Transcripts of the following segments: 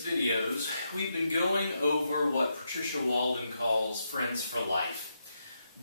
videos, we've been going over what Patricia Walden calls friends for life.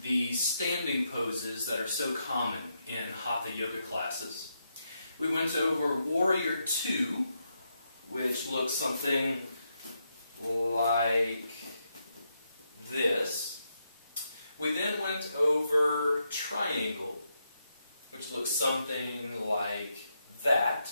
The standing poses that are so common in Hatha yoga classes. We went over Warrior 2, which looks something like this. We then went over Triangle, which looks something like that.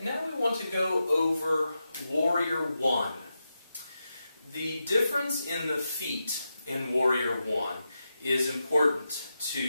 And now we want to go over Warrior 1. The difference in the feet in Warrior 1 is important to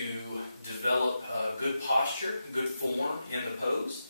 develop a good posture, good form in the pose.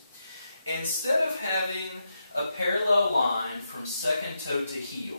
Instead of having a parallel line from second toe to heel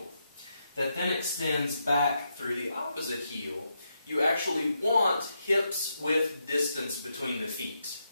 that then extends back through the opposite heel, you actually want hips with distance between the feet.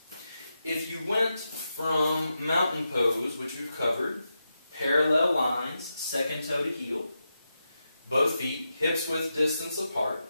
If you went from mountain pose, which we've covered, parallel lines, second toe to heel, both feet, hips width distance apart,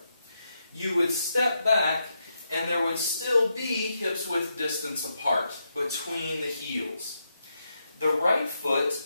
you would step back and there would still be hips width distance apart between the heels. The right foot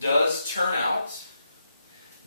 does turn out.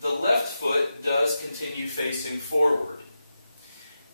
The left foot does continue facing forward.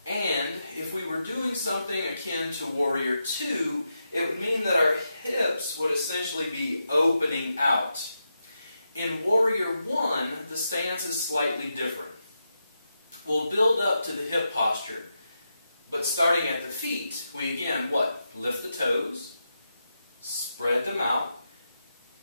And if we were doing something akin to Warrior 2, it would mean that our hips would essentially be opening out. In Warrior 1, the stance is slightly different. We'll build up to the hip posture, but starting at the feet, we again, what? Lift the toes, spread them out,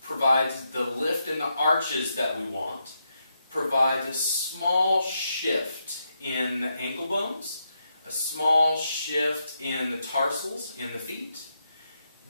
provides the lift in the arches that we want, provides a small shift in the ankle bones, a small shift in the tarsals in the feet.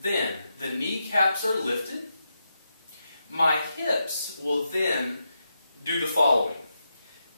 Then the kneecaps are lifted. My hips will then do the following.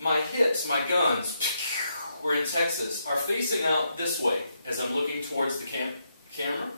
My hips, my guns, we're in Texas, are facing out this way as I'm looking towards the cam camera.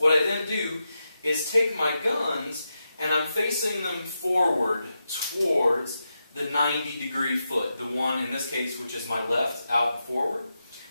What I then do is take my guns and I'm facing them forward towards the 90 degree foot, the one in this case which is my left out forward.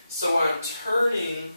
So I'm turning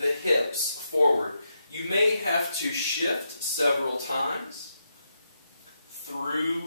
the hips forward. You may have to shift several times through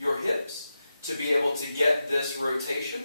your hips to be able to get this rotation.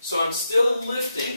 So I'm still lifting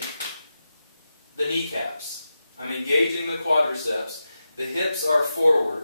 the kneecaps. I'm engaging the quadriceps. The hips are forward.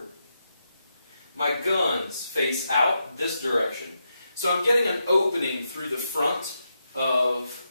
My guns face out this direction. So I'm getting an opening through the front of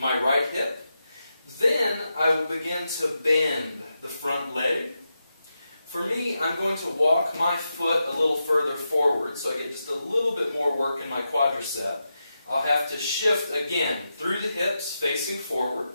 my right hip. Then I will begin to bend the front leg. For me, I'm going to walk my foot a little further forward so I get just a little bit more work in my quadricep. I'll have to shift again through the hips facing forward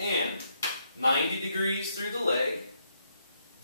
and 90 degrees through the leg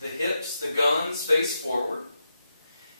the hips, the guns face forward.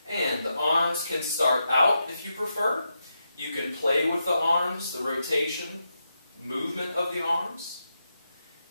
And the arms can start out if you prefer. You can play with the arms, the rotation, movement of the arms.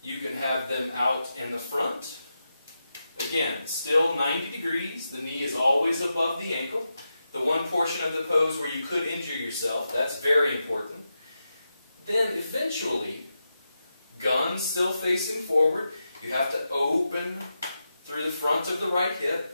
You can have them out in the front. Again, still 90 degrees. The knee is always above the ankle. The one portion of the pose where you could injure yourself, that's very important. Then eventually, guns still facing forward. You have to open through the front of the right hip.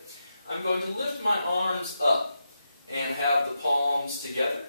I'm going to lift my arms up and have the palms together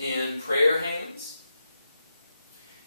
in prayer hands.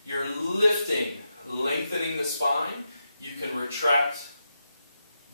You're lifting, lengthening the spine. You can retract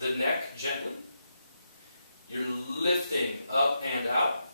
the neck gently. You're lifting up and out.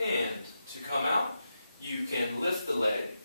And to come out, you can lift the leg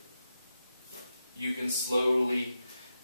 you can slowly,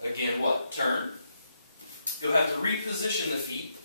again, what? Turn. You'll have to reposition the feet.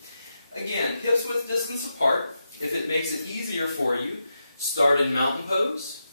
Again, hips width distance apart. If it makes it easier for you, start in mountain pose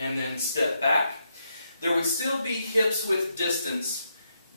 and then step back. There would still be hips width distance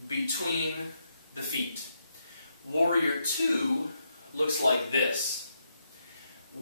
between the feet. Warrior 2 looks like this.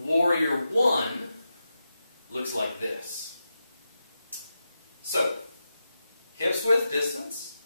Warrior 1 looks like this. So, Hips width distance.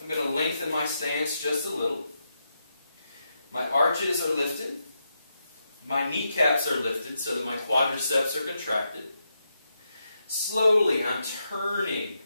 I'm going to lengthen my stance just a little. My arches are lifted. My kneecaps are lifted so that my quadriceps are contracted. Slowly, I'm turning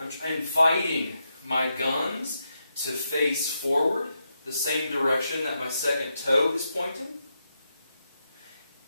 I'm inviting my guns to face forward, the same direction that my second toe is pointing.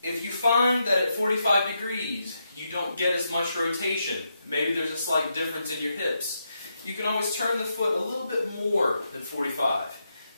If you find that at 45 degrees you don't get as much rotation, maybe there's a slight difference in your hips, you can always turn the foot a little bit more than 45.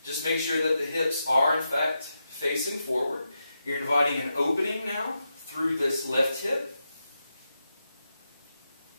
Just make sure that the hips are in fact facing forward. You're inviting an opening now through this left hip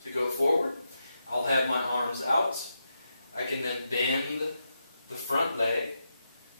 to go forward. I'll have my arms out. I can then bend the front leg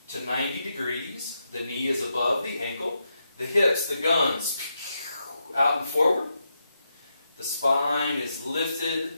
to 90 degrees. The knee is above the ankle. The hips, the guns, out and forward. The spine is lifted,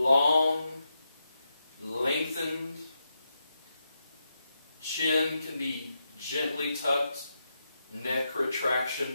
long, lengthened. Chin can be gently tucked, neck retraction,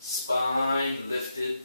spine lifted.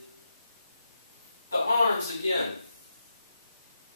The arms again,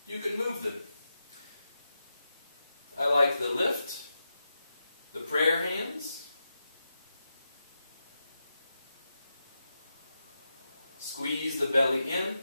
you can move them. I like the lift, the prayer hands. Squeeze the belly in,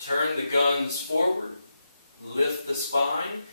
turn the guns forward, lift the spine,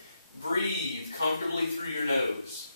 breathe comfortably through your nose.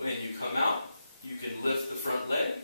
When you come out, you can lift the front leg.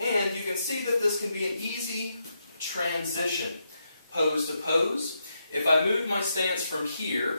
And you can see that this can be an easy transition, pose to pose. If I move my stance from here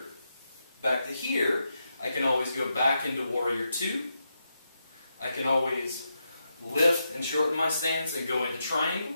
back to here, I can always go back into warrior two. I can always lift and shorten my stance and go into triangle.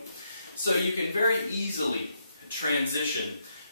So you can very easily transition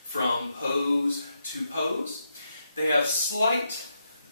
from pose to pose. They have slight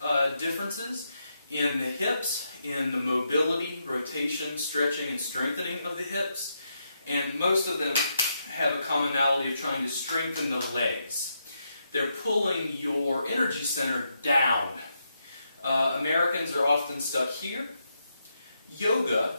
uh, differences in the hips, in the mobility, rotation, stretching, and strengthening of the hips. And most of them have a commonality of trying to strengthen the legs. They're pulling your energy center down. Uh, Americans are often stuck here. Yoga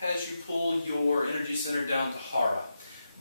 has you pull your energy center down to hara,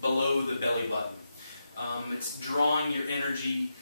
below the belly button. Um, it's drawing your energy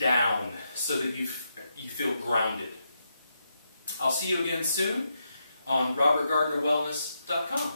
down so that you, you feel grounded. I'll see you again soon on robertgardnerwellness.com.